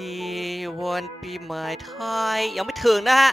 ดีวันปีใหม่ไทย ยังไม่ถึงนะฮะ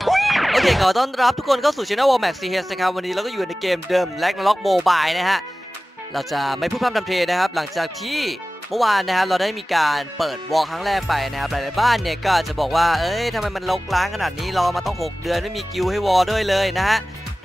โอเคขอต้อนรับทุกคนเข้าสู่ช่อง War Max CS นะครับ วันนี้เราก็อยู่ในเกมเดิม l a g n a r o k Mobile นะฮะ เราจะไม่พูดพร่ำทำเพลงนะครับ หลังจากที่เมื่อวานนะครับเราได้มีการเปิดวอลครั้งแรกไปนะครับหลายๆบ้านเนี่ยก็จะบอกว่าเอ้ยทำไมมันลกล้างขนาดนี้รอมาต้อง 6 เดือนไม่มีกิลให้วอลด้วยเลยนะฮะ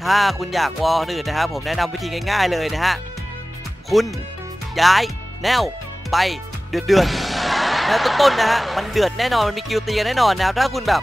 ถ้าคุณอยากวอลอื่นนะครับผมแนะนำวิธีง่าย ๆเลยนะฮะคุณย้ายแนวไปเดือดเดือดๆ แล้วต้นๆนะฮะมันเดือดแน่นอนมันมีกิลตีกันแน่นอนนะครับถ้าคุณแบบ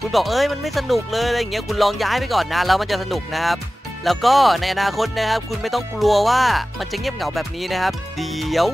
คุณบอกเอ้ยมันไม่สนุกเลยอะไรอย่างเงี้ยคุณลองย้ายไปก่อนนะแล้วมันจะสนุกนะครับ แล้วก็ในอนาคตนะครับ คุณไม่ต้องกลัวว่ามันจะเงียบเหงาแบบนี้นะครับ เดี๋ยว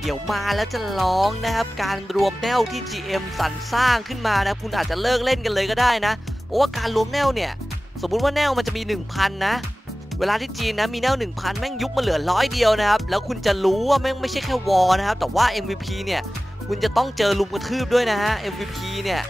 เดี๋ยวมาแล้วจะร้องนะครับ การรวมแนวที่ GM สรรสร้างขึ้นมานะคุณอาจจะเลิกเล่นกันเลยก็ได้นะเพราะว่าการรวมแนวเนี่ย สมมุติว่าแนวมันจะมี 1,000 นะ เวลาที่จีนนะมีแนว1,000 แม่งยุบมาเหลือร้อยเดียวนะครับแล้วคุณจะรู้ว่าแม่งไม่ใช่แค่วอนะครับแต่ว่า MVP เนี่ย คุณจะต้องเจอลุมกระทืบด้วยนะฮะ MVP เนี่ย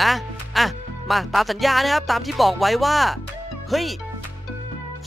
นะอะมาตามสัญญานะครับตามที่บอกไว้ว่า เฮ้ย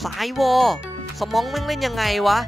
สายวอลสมองแม่งเล่นยังไงวะ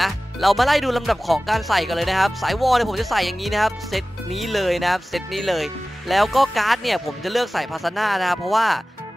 นะเรามาไล่ดูลำดับของการใส่กันเลยนะครับ สายวอลเนี่ยผมจะใส่อย่างนี้นะครับเซตนี้เลยนะครับเซตนี้เลย แล้วก็การ์ดเนี่ยผมจะเลือกใส่พาสนานะครับเพราะว่า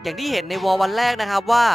อย่างที่เห็นในวอลวันแรกนะครับว่า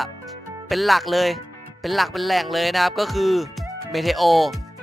เป็นหลักเลย เป็นหลักเป็นแหล่งเลยนะครับก็คือเมเทโอ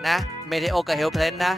นะเมเทโอกับเฮลเพลนนะ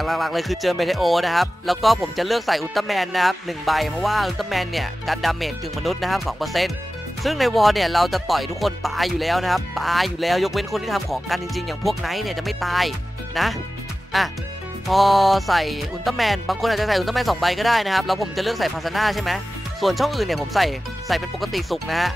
แต่หลักๆเลยคือเจอเมเทโอนะครับ แล้วก็ผมจะเลือกใส่อุลตร้าแมนนะครับหนึ่งใบ เพราะว่าอุลตร้าแมนเนี่ยกันดาเมจถึงมนุษย์นะครับ2%ซึ่งในวอลเนี่ยเราจะต่อยทุกคนตายอยู่แล้วนะครับตายอยู่แล้วยกเว้นคนที่ทำของกันจริงๆ อย่างพวกไนท์เนี่ยจะไม่ตายนะอะพอใส่อุลตร้าแมนบางคนอาจจะใส่อุลตร้าแมนสองใบก็ได้นะครับแล้วผมจะเลือกใส่พาสนาใช่ไหมส่วนช่องอื่นเนี่ยผมใส่ใส่เป็นปกติสุกนะฮะ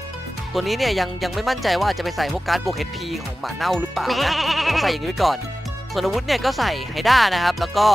ตัวนี้เนี่ยยังยังไม่มั่นใจว่าจะไปใส่พวกการ์ดบวก HP ของหมาเน่าหรือเปล่านะผมใส่อย่างนี้ไว้ก่อน ส่วนอาวุธเนี่ยก็ใส่ไฮด้านะครับ แล้วก็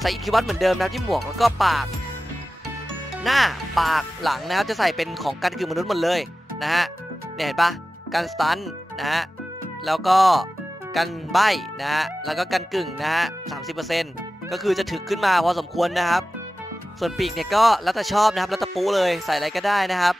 ใส่อิทธิวัตเหมือนเดิมนะครับที่หมวกแล้วก็ปาก หน้าปากหลังนะครับ จะใส่เป็นของกันคือมนุษย์หมดเลยนะฮะเนี่ยเห็นปะกันสตันนะฮะแล้วก็กันใบนะฮะแล้วก็กันกึ่งนะฮะสามสิบเปอร์เซ็นต์ก็คือจะถึกขึ้นมาพอสมควรนะครับ ส่วนปีกเนี่ยก็แล้วแต่ชอบนะครับ แล้วแต่ปูเลยใส่อะไรก็ได้นะครับ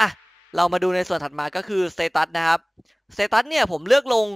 อะเรามาดูในส่วนถัดมาก็คือสเตตัสนะครับสเตตัสเนี่ยผมเลือกลง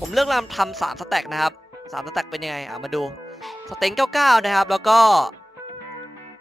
ผมเลือกรำทำสามสแต็กนะครับ สามสแต็กเป็นยังไงอะมาดูสเต็ง99นะครับ แล้วก็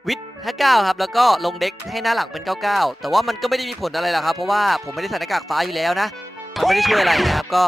วิท59ครับ แล้วก็ลงเด็กให้หน้าหลังเป็น99แต่ว่ามันก็ไม่ได้มีผลอะไรหรอกครับ เพราะว่าผมไม่ได้ใส่หน้ากากฟ้าอยู่แล้วนะ มันไม่ได้ช่วยอะไรนะครับ ก็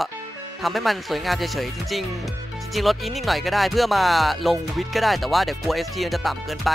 ทำให้มันสวยงามเฉยๆ จริง ๆ จริงๆลดอินนิดหน่อยก็ได้เพื่อมาลงวิทก็ได้แต่ว่าเดี๋ยวกลัว ST มันจะต่ำเกินไป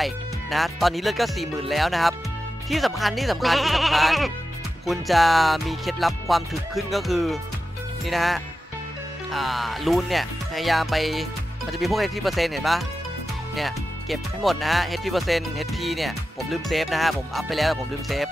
นะ ตอนนี้เลือดก็40,000แล้วนะครับ ที่สำคัญที่สำคัญที่สำคัญ คุณจะมีเคล็ดลับความถึกขึ้นก็คือนี่นะฮะอ่ารูนเนี่ย พยายามไปมันจะมีพวก HP เปอร์เซ็นต์เห็นปะเนี่ยเก็บให้หมดนะฮะ HP เปอร์เซ็นต์ HP เนี่ยผมลืมเซฟนะฮะผมอัพไปแล้วแต่ผมลืมเซฟ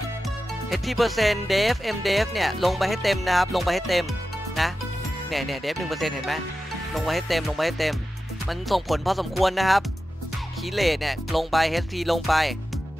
HP เปอร์เซ็นต์ Def M Def เนี่ยลงไปให้เต็มนะครับลงไปให้เต็มนะเนี่ยเนี่ย Def หนึ่งเปอร์เซ็นต์เห็นไหมลงไปให้เต็มลงไปให้เต็ม มันส่งผลพอสมควรนะครับคีเลตเนี่ยลงไป HP ลงไป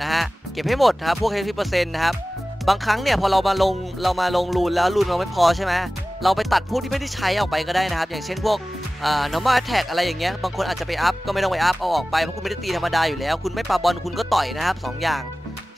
นะฮะเก็บให้หมดครับพวก HP เปอร์เซ็นต์นะครับบางครั้งเนี่ยพอเรามาลงเรามาลงรูนแล้วรูนเราไม่พอใช่ไหมเราไปตัดพวกที่ไม่ได้ใช้ออกไปก็ได้นะครับ อย่างเช่นพวก อ่า normal attack อะไรอย่างเงี้ย บางคนอาจจะไปอัพก็ไม่ต้องไปอัพเอาออกไปเพราะคุณไม่ได้ตีธรรมดาอยู่แล้ว คุณไม่ปาบอลคุณก็ต่อยนะครับสองอย่าง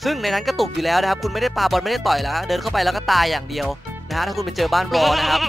ซึ่งในนั้นก็ตกอยู่แล้วนะครับ คุณไม่ได้ปาบอลไม่ได้ต่อยแล้วเดินเข้าไปแล้วก็ตายอย่างเดียวนะฮะถ้าคุณไปเจอบ้านบอลนะครับ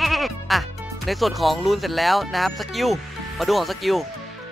อะ ในส่วนของรูนเสร็จแล้วนะครับ สกิล มาดูของสกิล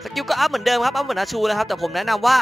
สกิลก็อัพเหมือนเดิมครับ อัพเหมือนอาชูนะครับ แต่ผมแนะนำว่า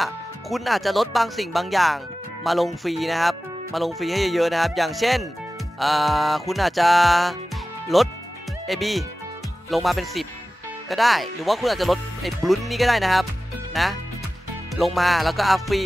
คุณอาจจะลดบางสิ่งบางอย่าง มาลงฟรีนะครับ มาลงฟรีให้เยอะๆนะครับ อย่างเช่น อ่า คุณอาจจะลด AB ลงมาเป็น 10 ก็ได้ หรือว่าคุณอาจจะลดไอ้บลุนนี่ก็ได้นะครับนะลงมาแล้วก็อัพฟรี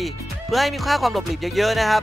เพื่อให้มีค่าความหลบหลีกเยอะๆนะครับ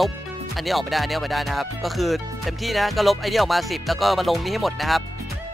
ลบอันนี้ออกไม่ได้อันนี้ออกไม่ได้นะครับ ก็คือเต็มที่นะก็ลบไอ้นี่ออกมา 10 แล้วก็มาลงนี้ให้หมดนะครับ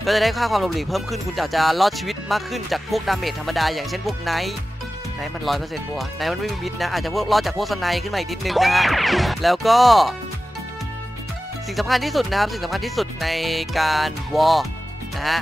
ก็จะได้ค่าความหลบหลีกเพิ่มขึ้นคุณอาจจะรอดชีวิตมากขึ้นจากพวกดาเมจธรรมดาอย่างเช่นพวกไนท์ไนท์มันร้อยเปอร์เซ็นต์บัวไนท์มันไม่มีบิดนะอาจจะพวกรอดจากพวกสไนท์ขึ้นมาอีกนิดนึงนะฮะแล้วก็ สิ่งสำคัญที่สุดนะครับ สิ่งสำคัญที่สุดในการวอนะฮะ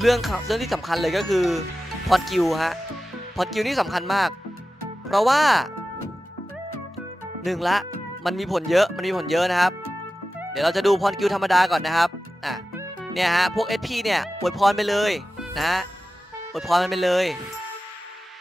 เรื่องเรื่องที่สำคัญเลยก็คือพอดกิลฮะพอดกิลนี่สำคัญมาก เพราะว่าหนึ่งละมันมีผลเยอะมันมีผลเยอะนะครับ เดี๋ยวเราจะดูพอดกิลธรรมดาก่อนนะครับอะเนี่ยฮะพวก SP เนี่ยอวยพรไปเลยนะฮะอวยพรมันไปเลย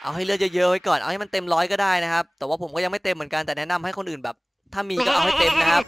เอาให้เลือดเยอะๆไว้ก่อนเอาให้มันเต็มร้อยก็ได้นะครับ แต่ว่าผมก็ยังไม่เต็มเหมือนกันแต่แนะนำให้คนอื่นแบบ ถ้ามีก็เอาให้เต็มนะครับ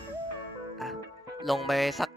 ลงไปสัก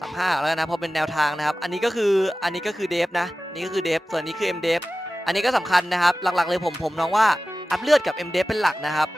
สามห้าแล้วนะเพราะเป็นแนวทางนะครับ อันนี้ก็คืออันนี้ก็คือเดฟนะนี่ก็คือเดฟส่วนนี้คือ M เดฟอันนี้ก็สำคัญนะครับหลักๆเลยผมผมน้องว่าอัพเลือดกับ m d f เป็นหลักนะครับ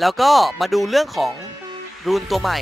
แล้วก็มาดูเรื่องของรูนตัวใหม่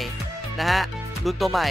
นะฮะรูนตัวใหม่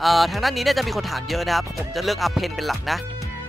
เอ่อทางด้านนี้เนี่ยจะมีคนถามเยอะนะครับ ผมจะเลือกอัพเพนเป็นหลักนะ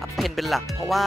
อัพเพนเป็นหลัก เพราะว่า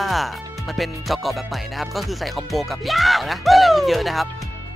มันเป็นจอกรอบแบบใหม่นะครับ ก็คือใส่คอมโบกับปีกขาวนะแต่แรงขึ้นเยอะนะครับ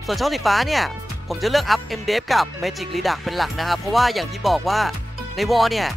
ส่วนช่องสีฟ้าเนี่ยผมจะเลือกอัพ m d f กับ Magic r e d u c เป็นหลักนะครับ เพราะว่าอย่างที่บอกว่า ในวอลเนี่ย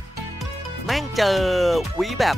แม่งเจอวิแบบ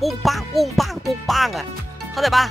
ปุ้งปังปุ้งปังปุ้งปังอะเข้าใจปะ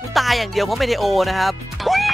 คุณตายอย่างเดียวเพราะเมเทโอนะครับ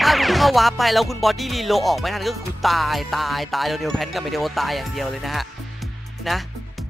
ถ้าคุณเข้าวาร์ปไปแล้วคุณบอดี้รีโลออกไม่ทันก็คือคุณตายตายตายโดนเนลแพนกับเมเทโอตายอย่างเดียวเลยนะฮะนะ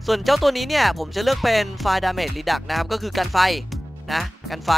ส่วนเจ้าตัวนี้เนี่ยผมจะเลือกเป็นไฟดาเมจรีดักนะครับก็คือกันไฟนะกันไฟ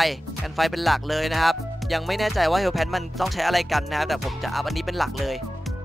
กันไฟเป็นหลักเลยนะครับ ยังไม่แน่ใจว่าเฮลแพนมันต้องใช้อะไรกันนะครับแต่ผมจะอัพอันนี้เป็นหลักเลย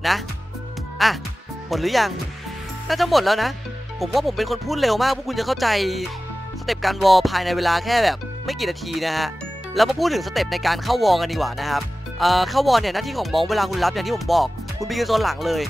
นะอะหมดหรือยัง น่าจะหมดแล้วนะ ผมว่าผมเป็นคนพูดเร็วมากพวกคุณจะเข้าใจสเต็ปการวอลภายในเวลาแค่แบบไม่กี่นาทีนะฮะเรามาพูดถึงสเต็ปในการเข้าวอลกันดีกว่านะครับเอ่อเข้าวอลเนี่ยหน้าที่ของมองเวลาคุณรับอย่างที่ผมบอก คุณไปยืนโซนหลังเลย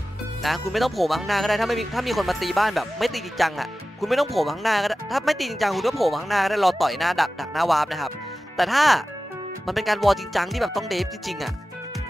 นะคุณไม่ต้องโผล่มาข้างหน้าก็ได้ถ้าไม่มีถ้ามีคนมาตีบ้านแบบไม่ตีจริงจังอะคุณไม่ต้องโผล่มาข้างหน้าก็ได้ถ้าไม่ตีจริงจังคุณก็โผล่มาข้างหน้าก็ได้รอต่อยหน้าดักดักหน้าวาร์ปนะครับแต่ถ้ามันเป็นการวอลจริงจังที่แบบต้องเดฟจริงๆอะ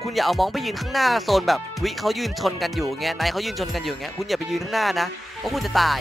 คุณอย่าเอามองไปยืนข้างหน้าโซนแบบวิเขายืนชนกันอยู่เงี้ยนายเขายืนชนกันอยู่เงี้ยคุณอย่าไปยืนข้างหน้านะเพราะคุณจะตาย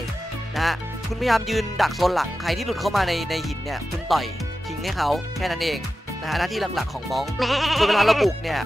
นะฮะคุณพยายามยืนดักโซนหลังใครที่หลุดเข้ามาในในหินเนี่ยคุณต่อยทิ้งให้เขาแค่นั้นเองนะฮะหน้าที่หลักๆของมองส่วนเวลาเราบุกเนี่ย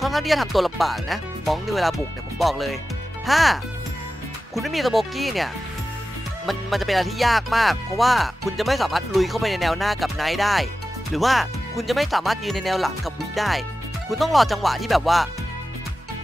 ค่อนข้างที่จะทำตัวลำบากนะมองในเวลาบุกเนี่ยผมบอกเลย ถ้าคุณไม่มีสโมกกี้เนี่ยมันมันจะเป็นอะไรที่ยากมาก เพราะว่าคุณจะไม่สามารถลุยเข้าไปในแนวหน้ากับไนท์ได้ หรือว่าคุณจะไม่สามารถยืนในแนวหลังกับวิได้ คุณต้องรอจังหวะที่แบบว่า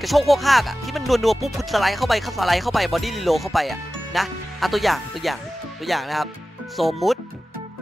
กระโชกโคกหากอะที่มันนัวๆปุ๊บคุณสไลด์เข้าไปเข้าสไลด์เข้าไปบอดี้รีโลเข้าไปอะนะอะตัวอย่างตัวอย่างตัวอย่างนะครับ สมมุติ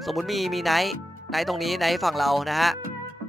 สมมุติมีมีไนท์ไนท์ตรงนี้ไนท์ฝั่งเรานะฮะ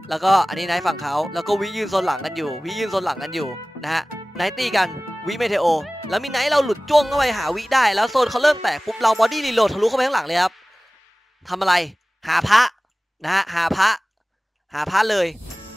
แล้วก็อันนี้ไนท์ฝั่งเขาแล้วก็วิยืนโซนหลังกันอยู่ วิยืนโซนหลังกันอยู่นะฮะไนท์ตีกันวิเมเทโอ แล้วมีไนท์เราหลุดจ้วงเข้าไปหาวิได้ แล้วโซนเขาเริ่มแตกปุ๊บเราบอดี้รีโหลดทะลุเข้าไปข้างหลังเลยครับทำอะไรหาพระนะฮะหาพระหาพระเลย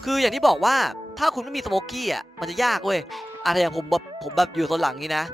คืออย่างที่บอกว่าถ้าคุณไม่มีสโมกกี้อะมันจะยากเว้ยอะไรอย่างผมแบบผมแบบอยู่โซนหลังนี้นะ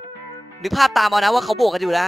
นึกภาพตามเอานะว่าเขาบวกกันอยู่นะ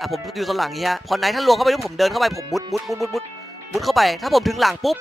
อะผมอยู่โซนหลังนี้ฮะพอไนท์ท่านลวงเข้าไปปุ๊บผมเดินเข้าไปผมมุดมุดมุดมุดมุดมุดเข้าไป ถ้าผมถึงหลังปุ๊บ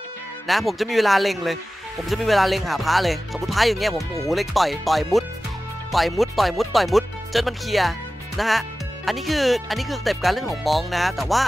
นะ ผมจะมีเวลาเล็งเลย ผมจะมีเวลาเล็งหาพระเลย สมมติพระอย่างเงี้ยผมโอ้โหเล็งต่อยต่อยมุดต่อยมุดต่อยมุดต่อยมุดจนมันเคลียร์นะฮะอันนี้คืออันนี้คือสเต็ปการเล่นของมองนะ แต่ว่า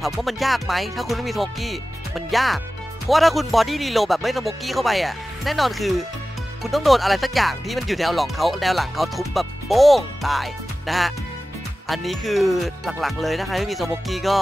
ถามว่ามันยากไหมถ้าคุณไม่มีสโมกกี้มันยาก เพราะว่าถ้าคุณบอดี้รีโลแบบไม่สโมกกี้เข้าไปอะแน่นอนคือ คุณต้องโดนอะไรสักอย่างที่มันอยู่แนวหลังเขาแนวหลังเขาทุบแบบโป้งตายนะฮะอันนี้คือหลักๆเลยถ้าใครไม่มีสโมกกี้ก็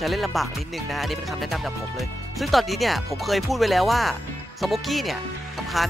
จะเล่นลำบากนิดนึงนะอันนี้เป็นคำแนะนำจากผมเลย ซึ่งตอนนี้เนี่ยผมเคยพูดไว้แล้วว่าสโมกกี้เนี่ยสำคัญ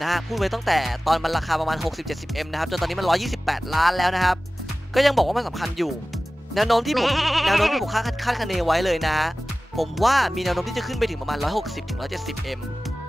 นะฮะพูดไว้ตั้งแต่ตอนมันราคาประมาณ 60-70M นะครับจนตอนนี้มัน 128 ล้านแล้วนะครับ ก็ยังบอกว่ามันสำคัญอยู่ แนวโน้มที่ผมแนวโน้มที่ผมคาดคาดคะเนไว้เลยนะ ผมว่ามีแนวโน้มที่จะขึ้นไปถึงประมาณ 160-170M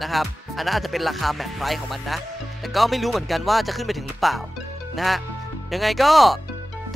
นะครับ อันนั้นอาจจะเป็นราคาแม็กไพร์ของมันนะ แต่ก็ไม่รู้เหมือนกันว่าจะขึ้นไปถึงหรือเปล่านะฮะ ยังไงก็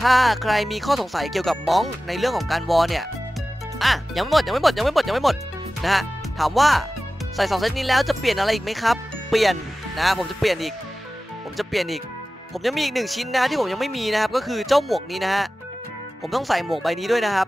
ถ้าใครมีข้อสงสัยเกี่ยวกับมองในเรื่องของการวอลเนี่ย อะยังไม่หมดยังไม่หมดยังไม่หมดยังไม่หมดนะฮะ ถามว่าใส่สองเซตนี้แล้วจะเปลี่ยนอะไรอีกไหมครับ เปลี่ยนนะผมจะเปลี่ยนอีก ผมจะเปลี่ยนอีก ผมยังมีอีกหนึ่งชิ้นนะที่ผมยังไม่มีนะครับ ก็คือเจ้าหมวกนี้นะฮะ ผมต้องใส่หมวกใบนี้ด้วยนะครับ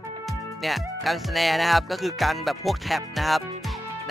เนี่ยการสแนร์นะครับก็คือการแบบพวกแท็บนะครับ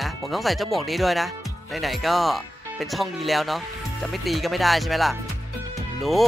นะผมต้องใส่เจ้าหมวกนี้ด้วยนะไหนๆก็เป็นช่องนี้แล้วเนาะจะไม่ตีก็ไม่ได้ใช่ไหมล่ะผมรู้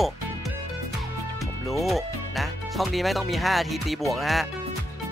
ผมรู้นะช่องนี้ไม่ต้องมี5นาทีตีบวกนะฮะ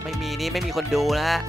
ไม่มีนี่ไม่มีคนดูนะฮะ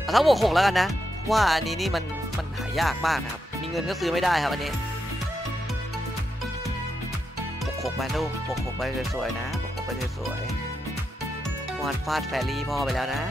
เอาทั้งบวกหกแล้วกันนะว่าอันนี้นี่มันมันหายากมากนะครับมีเงินก็ซื้อไม่ได้ครับอันนี้บวกหกมาดูบวกหกไปสวยๆนะบวกหกไปสวยๆ วานฟาดแฟรี่พ่อไปแล้วนะ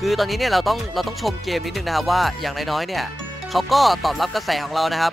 คือตอนนี้เนี่ยเราต้องเราต้องชมเกมนิดนึงนะครับว่าอย่างน้อยๆเนี่ยเขาก็ตอบรับกระแสของเรานะครับ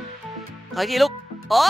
ขออีกทีลูกโอ้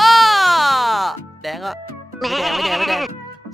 แดงอะไม่แดงไม่แดงไม่แดง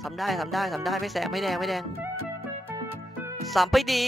ทำได้ทำได้ทำได้ไม่แซงไม่แดงไม่แดงสามไปดี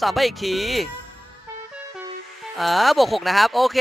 สามไปอีกทีอ่าบวกหกนะครับ โอเค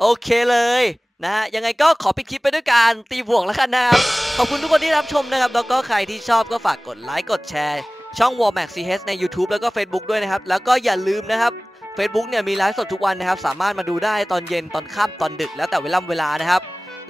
โอเคเลยนะฮะยังไงก็ขอปิดคลิปไปด้วยการตีบวกแล้วกันนะครับ ขอบคุณทุกคนที่รับชมนะครับ แล้วก็ใครที่ชอบก็ฝากกดไลค์กดแชร์ ช่อง Warmax CH ใน YouTube แล้วก็ Facebook ด้วยนะครับ แล้วก็อย่าลืมนะครับ Facebook เนี่ยมีไลฟ์สดทุกวันนะครับ สามารถมาดูได้ตอนเย็นตอนค่ำตอนดึก แล้วแต่เวลาเวลานะครับ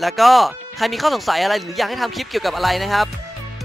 แล้วก็ใครมีข้อสงสัยอะไรหรืออยากให้ทำคลิปเกี่ยวกับอะไรนะครับ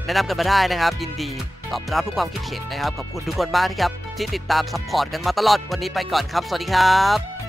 แนะนำกันมาได้นะครับ ยินดีตอบรับทุกความคิดเห็นนะครับขอบคุณทุกคนมากที่ครับที่ติดตามซัพพอร์ตกันมาตลอดวันนี้ไปก่อนครับ สวัสดีครับ